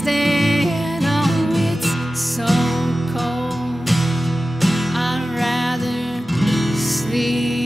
stand on it's so cold. I'd rather sleep.